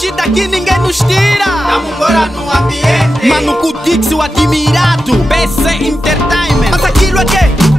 hoje daqui ninguém nos tira. Tamo embora no ambiente. Mano Kutix, o admirado. BC Entertainment. Mas aquilo é que?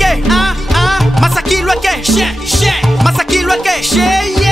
lweke, a, a Masa ki lweke, she, she Masa ki lweke, she, ye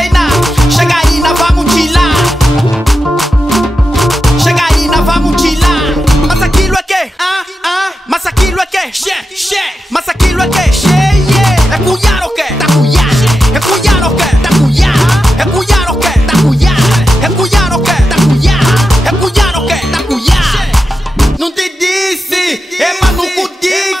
no cu de